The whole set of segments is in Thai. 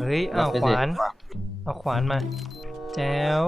เฮ้ยเอาไปขสิวาน เอาขวานมาแจ๋ว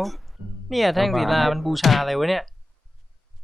เนี่ยแท่งศิลามันบูชาอะไรวะเนี่ย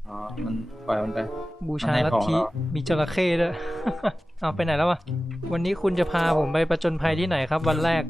อ๋อ มันปล่อยมันไป บูชามันให้ลัทของธิเรามีจระเข้ด้วย เอาไปไหนแล้ววะ วันนี้คุณจะพาผมไปประจนภัยที่ไหนครับ วันแรก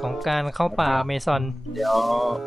ของการเข้าป่าเมซอน เดี๋ยว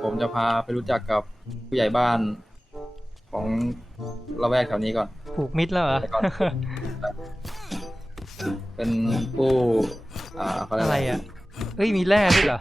ผมจะพาไปรู้จักกับผู้ใหญ่บ้านของละแวกแถวนี้ก่อน ผูกมิตรแล้วเหรอไปก่อนเป็นผู้ อ่าเขาเรียกอะอะไรไรอะเฮ้ยมีแร่ด้วยเหรอ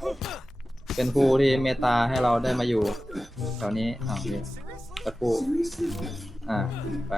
เป็นผู้ที่เมตตาให้เราได้มาอยู่แถวนี้อ่าโอเคสักครู่อ่าไป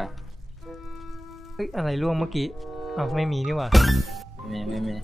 เฮ้ยอะไรร่วงเมื่อกี้อ้าวไม่มีนี่หว่าไม่มีไม่มี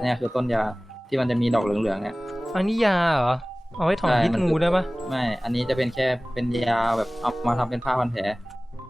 เนี่ยคือต้นยาที่มันจะมีดอกเหลืองๆเนี่ย อันนี้ยาเหรอเอาไว้ถอนใช่พิษมัน งูได้ปะไม่ อันนี้จะเป็นแค่เป็นยาแบบเอามาทำเป็นผ้าพันแผล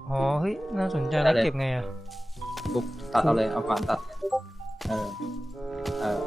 อ๋อเฮ้ยน่าสนใจได้แล้วเลย เก็บไงอะปุ๊บตัดเอาเลยเอาขวานตัด เออ เออ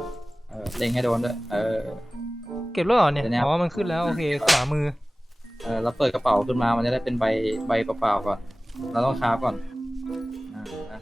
เออเล็งให้โดนด้วย เออ เก็บแล้วเหรอเนี่ย เดี๋ยวนะ อ๋อ มันขึ้นแล้วโอเค ขวามือ เออแล้วเปิดกระเป๋าขึ้นมา มันจะได้เป็นใบใบเปล่าๆก่อน เราต้องคาบก่อนอ่านะ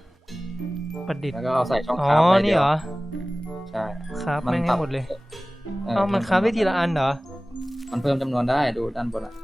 ประดิษฐ์ แล้วก็เอาใส่ช่องอ๋อ คาบใบนี่เดียเหวรอ ใช่ ครับมันแม่งปรัให้บหมดเลยเออเอ้า มันครับได้ทีละอันเหรอ มันเพิ่มจำนวนได้ดูด้านบนอะ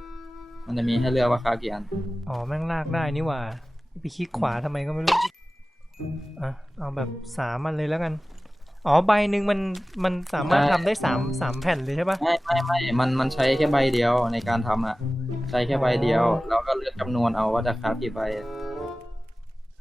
มันจะมีให้เลือกว่าคาบกี่อัน อ๋อ แม่งลากได้นี่หว่า ไปคลิกขวาทำไมก็ไม่รู้ อะ เอาแบบสามอันเลยแล้วกัน อ๋อใบหนึ่งมันมันสามารถใช่ทำได้สามสามแผ่นเลยใช่ปะไม่ไม่ไม่มันมันใช้แค่ใบเดียวในการทำอะ ใช้แค่ใบเดียวอ๋อแล้วก็เลือกจำนวนเอาว่าจะคราฟกี่ใบ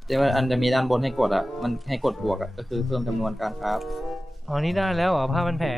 แต่ว่าอันจะมีด้านบนให้กดอะ มันให้กดบวกอะก็คือเพิ่มจำนวนการคราฟอ๋อนี่ได้แล้วเหรอผ้าพันแผล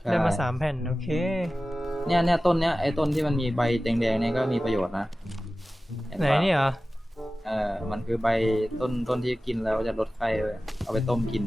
ใช่ได้มาสามแผ่นโอเค เนี่ยเนี่ยต้นเนี้ยไอ้ต้นที่มันมีใบแดงๆเนี่ยก็มีประโยชน์นะเปไหนล่าเนี่ยเหรอเออมันคือใบต้นต้นที่กินแล้วจะลดไข้เลยเอาไปต้มกิน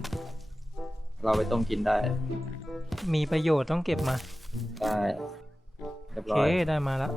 เราไปต้มกินได้มีประโยชน์ต้องเก็บมาได้เรียบโอร้เคอยได้มาแล้ว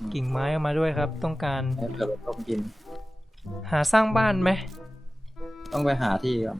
อืมกิ่งไม้เอามาด้วยครับ ต้องการให้เผื่อไปต้มกิน หาสร้างบ้านไหมต้องไปหาที่ก่อน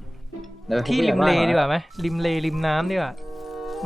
เดี๋ยวที่ผู้ใหริญ่มเลบ้นดีกว่าไหมริมเลริมน้ำดีกว่า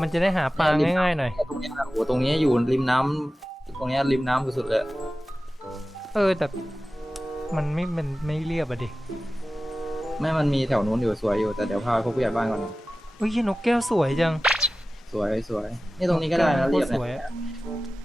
มันจะได้หาปลาง่ายๆหน่อยตรงเนี้ยโอ้โหตรงนี้อยู่ริมน้ำตรงเนี้ยริมน้ำสุดๆเลย เออแต่มันไม่มันไม่เรียบอะดิ แม่มันมีแถวนู้นอยู่สวยอยู่แต่เดี๋ยวพาไปพบผู้ใหญ่บ้านก่อน อุ้ยนกแก้วสวยจังสวยสวยนี่ตรงนี้ก็ได้นะโคเรีตยบรสวยนะอะ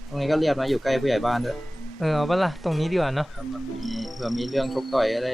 ตรงนี้ก็เรียบนะอยู่ใกล้ผู้ใหญ่บ้านด้วยเออเอาปะล่ะตรงนี้ดีกว่าเนาะมีเผื่อมีเรื่องชกต่อยอะไร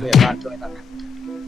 ผู้ใหญ่บ้านด้วยนะ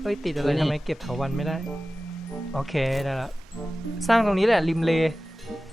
เฮ้ยติดอะไรเฮ้ยนี่ ทำไมเก็บเถาวันไม่ได้ โอเคได้ละสร้างตรงนี้แหละริมเล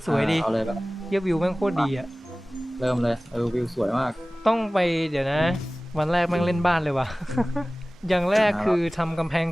สวยดีอ่าเอาเลยปะเทียบวิวแม่งโคตรดีอะเริ่มเลยเออวิวสวยมากต้องไปเดี๋ยวนะ วันแรกแม่งเล่นบ้านเลยว่ะ อย่างแรกคือทำกำแพง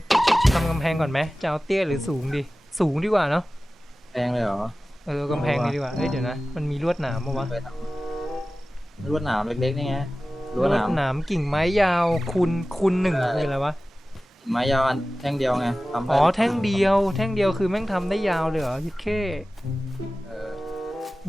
ทำกำแพงก่อนไหมจะเอาเตี้ยหรือสูงดี สูงดีกว่าเนาะแพงเลยเหรอเออกำแพงนี้ดีกว่าเอ้ยเดี๋ยวนะมันมีลวดหนามปะวะเคยทำลวดหนามเล็กๆนี่ไงลลววดดหนามหนามกิ่งไม้ยาวคูณคูณหนึ่งใช่คืออะไรวะไม้ยาวอันแท่งเดียวไงทำได้อ๋อแท่งเดียว แท่งเดียวคือแม่งทำได้ยาวเลยเหรอยิดเคเออ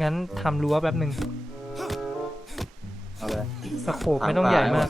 งั้นทำรั้วแป๊บหนึ่งเอาเลย สโคปไม่ต้องใหญ่มาก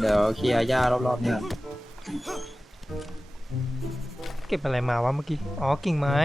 เดี๋ยวเคลียร์หญ้ารอบๆเนี่ย เก็บอะไรมาวะเมื่อกี้ อ๋อ กิ่งไม้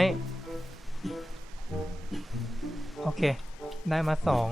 โอเค ได้มาสอง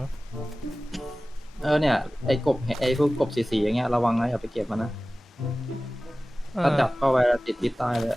เออเนี่ยไอ้กบไอ้พวกกบสีๆอย่างเงี้ยระวังนะอย่าไปเก็บมันนะเออถ้าจับเข้าไปแล้วติดพิษตายเลย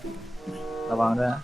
ระวังด้วยนะ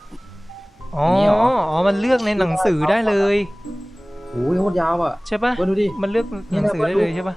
อ๋ออันนี้เหรอ อ๋อ มันเลือกในหนังสือได้เลย โอ้ยโคตรยาวอะใช่ปะเว้ยดูดิ มันเลือกหนังสือได้เลยใช่ปะ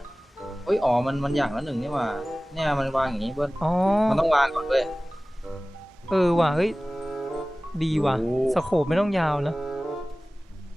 เอ้ยอ๋อมันมันอย่างละหนึ่งนี่หว่า เนี่ยมันวางอย่างงี้เบิ้ลอ๋อ มันต้องวางก่อนด้วยเออว่ะเฮ้ย ดีว่ะโอ้สโคปไม่ต้องยาวนะ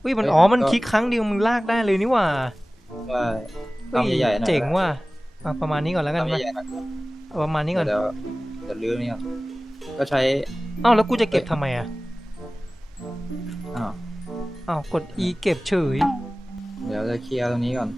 เฮ้ยมันเฮ้ยอ๋อมันก็คลิกครั้งเดียวมึงลากได้เลยนี่หว่าใช่เฮ้ยทำใหญ่ๆหน่อยเจ๋งว่ะอะประมาณนี้ก่อนแล้วกันทำนะใหญ่ๆหน่อยเอาประมาณนี้ก่อนเดี๋ยวเดี๋ยวลื้อนี่ก่อนก็ใช้เอ้าแล้วกูจะเก็บทำไมอะอ้าวอ้าวกด E เก็บเฉยเดี๋ยวจะเคลียร์ตรงนี้ก่อน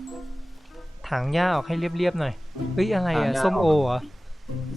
ถังหญ้าออกให้เรียบๆหน่อยเฮ้ยอะไรถัอะงหญ้าส้มโอเหรอ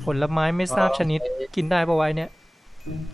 ผลไม้ไม่ทราบชนิดกินได้ปะไว้เนี่ย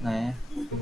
ไหน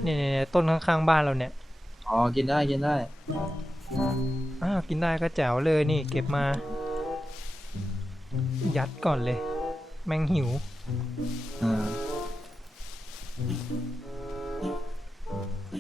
เนี่ยเนี่ยเนี่ยต้นข้างๆบ้านเราเนี่ยอ๋อกินได้กินได้อ้าวกินได้ก็แจ๋วเลยนี่ เก็บมา ยัดก่อนเลย แมงหิวอ่า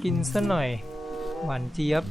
กินซะหน่อย หวานเจี๊ยบ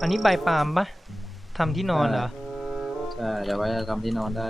อันนี้ใบปาล์มปะทำที่นอนเหรอ ใช่เดี๋ยวไว้จะทำที่นอนได้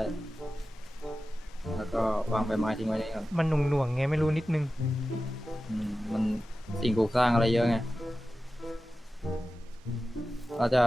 แล้วก็วางใบไม้ทิ้งไว้นี่ก่อนมันหน่วงหน่วงๆไงไม่รู้นิดนึง อืม มันสิ่งปลูกสร้างอะไรเยอะไง เราจะ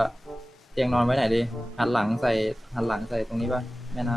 เตียงนอนไว้ไหนดี หันหลังใส่หันหลังใส่ตรงนี้ป่ะ แม่น้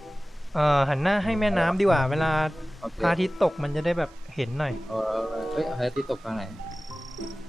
ำเอ่อหันหน้าให้แม่น้ำดีกว่า เวลาโอเคพระอาทิตย์ตกมันจะได้แบบเห็นหน่อย เออเฮ้ยอะไรที่ตกทางไหน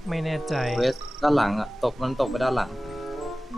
ไม่แน่ใจ เวสด้านหลังอะ ตกมันตกไปด้านหลัง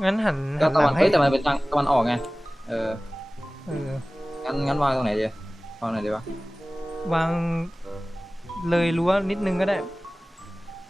งั้นหันก็หันตะหลัวันงให้เฮ้ยแต่มันเป็นทางตะวันออกไง เออ เออ งั้นงั้นวางตรงไหนดีวางไหนดีวะ วางเลยรั้วนิดนึงก็ได้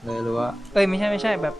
เลยรู้ว่าเอ้ยไม่ใช่ไม่ใช่แบบ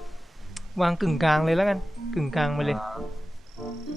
วางกึ่งกลางเลยแล้วกัน กึ่งกลางไปเลยอ่า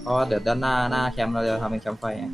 เพราะว่าเดี๋ยวด้านหน้าหน้าแคมป์เราจะทำเป็นแคมป์ไฟไง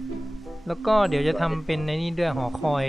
แล้วก็เดี๋ยวจะทำเป็นในนี่ด้วยหอคอย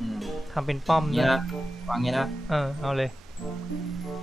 อืมทำเป็นป้อมงี้นะนะวางงี้นะ เออเอาเลย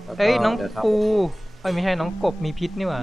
แล้วก็เอ้ยน้องดี๋ยวทำปูเอ้ยไม่ใช่น้องกบมีพิษนี่หว่า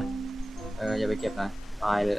เอออย่าไปเก็บนะตายเลย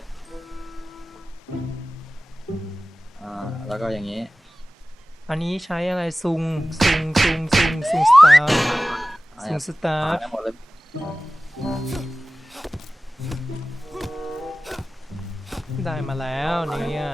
อ่าแล้วก็อย่างนี้อันนี้ใช้อะไรซุงซุงซุงซุงซุงสตาร์อ่าซุงสตาตายร์ได้หมดเลยได้มาแล้วเนี่ย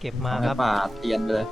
เก็บมาเอาคให้รับป่าเตียนไปเลย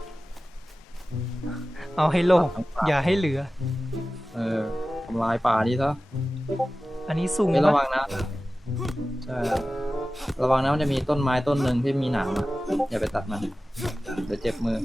เอาให้โล่งทั้งป่า อย่าให้เหลือ เออทำลายป่านี้ซะอันนี้ซุงไม่ระวัปะงนะใช่ระวังนะมันจะมีต้นไม้ต้นหนึ่งที่มีหนามอะอย่าไปตัดมันเดี๋ยวเจ็บมือ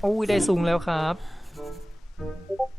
โอ้ยได้ซุงแล้วครับ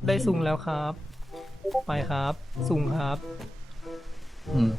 ได้ซุงแล้วครับ ไปครับซุงครับอืม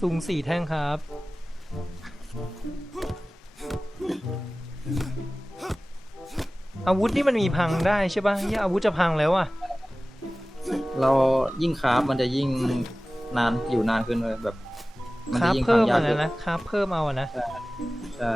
ซุงสี่แท่งครับ อาวุธนี่มันมีพังได้ใช่ปะเหียอาวุธจะพังแล้วอะ เรายิ่งคราฟมันจะยิ่งนานอยู่นานขึ้นเลยแบบมันคราจะบยิ่งเพิ่มทำยาอะกขึ้นะนนะคราบเพิ่มเอาอะนะใช่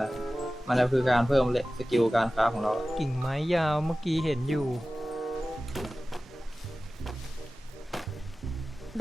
มันจะคือการเพิ่มเลสกิลการคราฟของเรา กิ่งไม้ยาวเมื่อกี้เห็นอยู่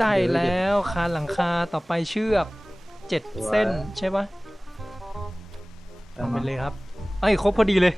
ได้แล้วคานหลังคาต่อไปเชือกเจ็ดเส้นใช่ปะเอาไปเลยครับไอ้ยครบพอดีเลย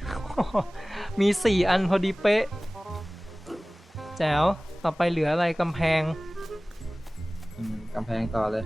มีสี่อันพอดีเป๊ะ แจ๋ว ต่อไปเหลืออะไรกำแพง อืมกำแพงต่อเลย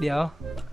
เดี๋ยว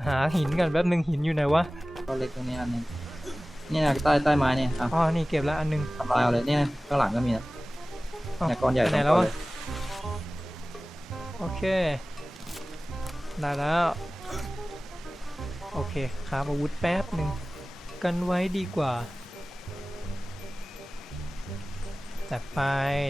หาหินกันแป๊บหนึ่งหินอยู่ไหนวะก็เล็กตรงนี้อันหนึงเนี่ยใต้ใต้ไม้เนี่ยอะอ๋อนี่เก็บแล้วอันหนึง ทำลายเอาเลยเนี่ยข้างหลังก็มีนะอ้าวเนี่ยก้อนใหญ่ไปไหนสองแล้วก้อนวะเลยโอเคได้แล้ว โอเคครับอาวุธแป๊บหนึ่งกันไว้ดีกว่า จัดไป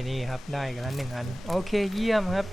นี่ครับได้กันแล้วหนึ่งอันโอเคเยี่ยมครับ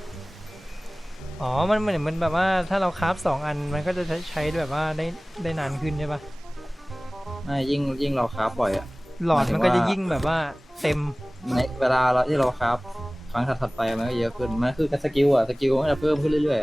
อ๋อมันเหมือนมันแบบว่าถ้าเราคราฟสองอันมันก็จะใช้ใช้แบบว่าได้ได้นานขึ้นใช่ปะไม่ยิ่งยิ่งเราคราฟบ่อยอะหลอดมันก็หมายถึจะงว่ายิ่งแบบว่าเต็มในเวลาเราที่เราคราฟครั้งถัดๆไปมันก็เยอะขึ้นมันคือการสกิลอะสกิลมันจะเพิ่มขึ้นเรื่อย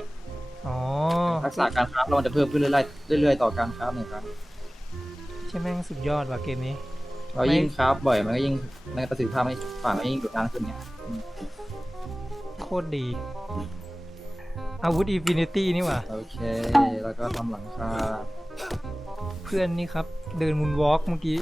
อ๋อๆทักษะการคราฟเรามันจะเพิ่มขึ้นเรื่อยๆเรื่อยๆต่อการคราฟหนึ่งครั้งใช่แม่งสุดยอดว่ะเกมนี้ เรายิ่งคราฟบ่อยมันก็ยิ่งในประสิทธิภาพไม่ฝ่ามันยิ่งดุนานขึ้นเนี่ยโคตรดี อาวุธอินฟินิตี้นี่หว่า โอเค แล้วก็ทำหลังคาเพื่อนนี่ครับ เดินมุนวอล์กเมื่อกี้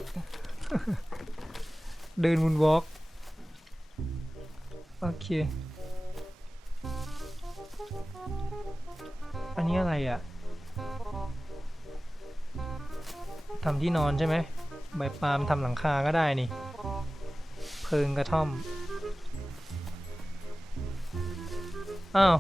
เดินมุนวอล์กโอเค อันนี้อะไรอะ่ะทำที่นอนใช่ไหม ใบปาล์มทำหลังคาก็ได้นี่ เพิงกระท่อม อ้าว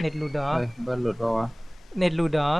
เน็ตหลุดเหรอ เฮ้ยเบิร์ดหลุดปะวะเน็ตหลุดเหรอ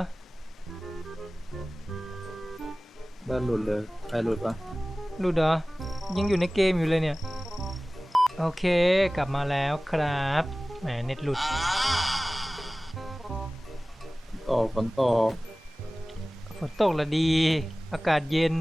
เบิร์ดหลุดเลยใครหลุดวะหลุดเหรอ ยังอยู่ในเกมอยู่เลยเนี่ย โอเค กลับมาแล้วครับ แหม เน็ตหลุดตกฝนตกฝนตกละดี อากาศเย็น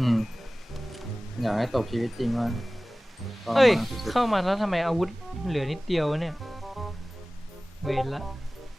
อืมอยากให้ตกชีวิตจริงว่างทรเอ้ยมานสุดเข้ามาแล้วทำไมอาวุธเหลือนิดเดียววะเนี่ย เวรละ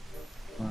ๆมา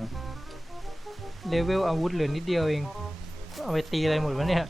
เลเวลอาวุธเหลือนิดเดียวเอง เอาไปตีอะไรหมดวะเนี่ย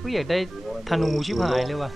กูอยากได้ธนูชิบหายเลยว่ะ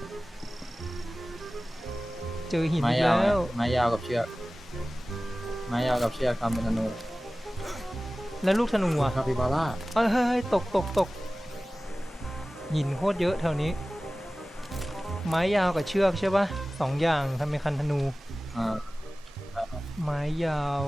เจอหินไม้อีกยาวแล้ว ไม้ยาวกับเชือก ไม้ยาวกับเชือกทำเป็นธนูแล้วลูกธนูอะคาปิบาร่าเอ้ยเฮ้ยเฮ้ยตกตกตกหินโคตรเยอะแถวนี้ ไม้ยาวกับเชือกใช่ปะสองอย่างทำเป็นคันธนู อ่าไม้ยาว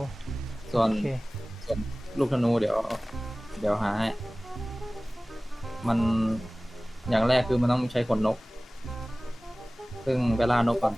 ส่วนโอเคส่วนลูกธนูเดี๋ยว เดี๋ยวหาให้มันอย่างแรกคือมันต้องใช้ขนนก ซึ่งไปล่านกก่อน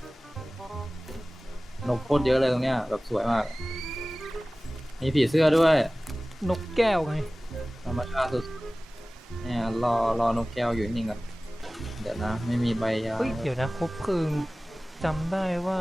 นกโคตรเยอะเลยตรงเนี้ยแบบสวยมาก มีผีเสื้อด้วย นกแก้วไง ธรรมชาติสุดเนี่ยรอรอนกแก้วอยู่นิ่งก่อนเดี๋ยวนะ ไม่มีใบยาเฮ้ย เดี๋ยวนะครบเพลิงจำได้ว่า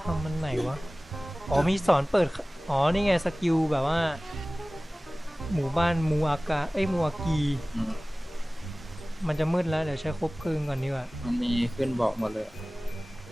ทำมันไหนวะ อ๋อมีสอนเปิด อ๋อ นี่ไงสกิลแบบว่า หมู่บ้านมูอากาเอ้ยมูอากี อืมมันจะมืดแล้ว เดี๋ยวใช้ครบเพลิงก่อนดีกว่า มันมีขึ้นบอกหมดเลย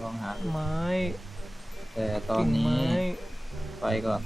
ลองหา ไม้แต่ตอนกิ่งนี้ไม้ ไปก่อน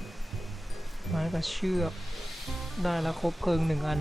ไม้กับเชือก ได้แล้วครบเพลิงหนึ่งอัน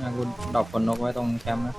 นะคุณดอกขนนกไว้ตรงแคมป์นะ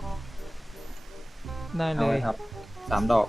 ได้เอาเลไว้ยครับสามดอก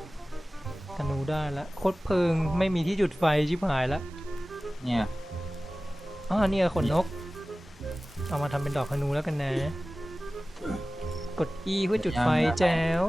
ธนูได้แล้วคดเพลิงไม่มีที่จุดไฟชิบหายแล้วเนี่ย อ๋อเนี่ยขนนก เอามาทำเป็นดอกธนูแล้วกันนะ กด E เพื่อจุดไฟแจ๋ว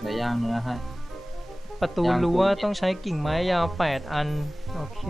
เดี๋ยวย่างเนื้อให้ ประตูย่างรั้วกุ้งต้องใช้กิ่งไม้ยาว 8 อัน โอเค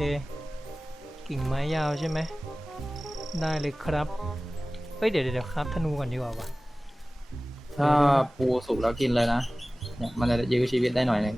กิ่งไม้ยาวใช่ไหม ได้เลยครับ เอ้ยเดี๋ยวเดี๋ยวเดี๋ยวครับ ธนูก่อนดีกว่าวะถ้าปูสุกแล้วกินเลยนะเนี่ยมันจะยื้อชีวิตได้หน่อยหนึ่ง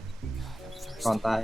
ก่อนตาย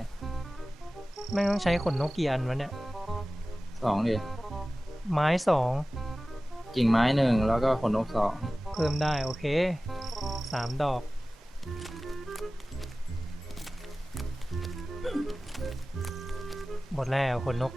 แม่งต้องใช้ขนนกกี่อันวะเนี่ย สองดิไม้สองกิ่งไม้หนึ่งแล้วก็ขนนกสองเพิ่มได้โอเคสามดอก หมดแล้วขนนก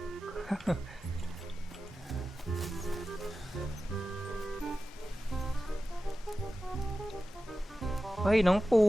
เฮ้ย น้องปู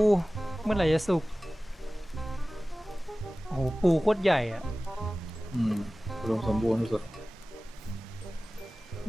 เมื่อไหร่จะสุก โอ้โห ปูโคตรใหญ่อะอืมรวมสมบูรณ์ที่สุด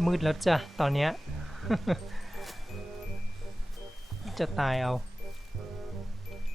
มืดแล้วจ้ะ ตอนเนี้ย จะตายเอา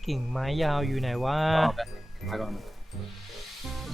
กิ่งไม้ยาวอยู่ไหนวะเอาไปไปก่อน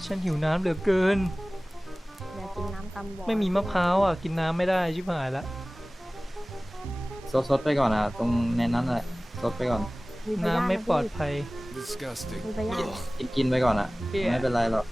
ฉันหิวน้ำเหลือเกินเดี๋ยวกินน้ำตำบ่อไม่มีมะพร้าวอะ กินน้ำไม่ได้ชิบหายละซดซดไปก่อนอะ ตรงในนั้นแหละซดไปก่อน มีปน้ำย่างไม่ปลอดภัย Disgusting. มีไปย่างกินกินไปก่อนอะ เหี้ย ไม่เป็นไรหรอก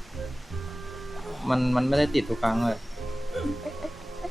มันมันไม่ได้ติดทุกครั้งเลย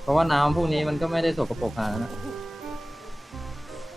เพราะว่าน้ำพวกนี้มันก็ไม่ได้สกปรกขนาดนั้นนะมัน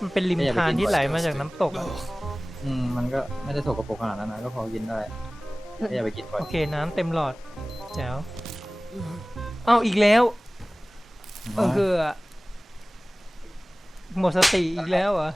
มันเป็นริมไม่อยากไปทานกินที่ไหลมาจากน้ำตกอะอืม มันก็ไม่ได้สกปรกขนาดนั้นนะก็พอกินได้ ไม่อย่าไปกินบ่อยโอเคน้ำเต็มหลอดแจ๋วเอ้าอีกแล้วเออคือหมดสติอีกแล้วเหรอ